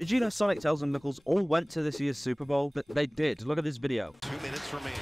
Did you know Sonic, Tails, and Knuckles all went to this year's Super Bowl? But They did. Look at this video. Two minutes remaining.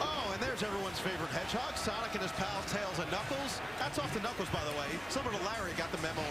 Oh, and there's everyone's favorite hedgehog, Sonic and his pals Tails and Knuckles. That's off the Knuckles, by the way. Similar to Larry, got the memo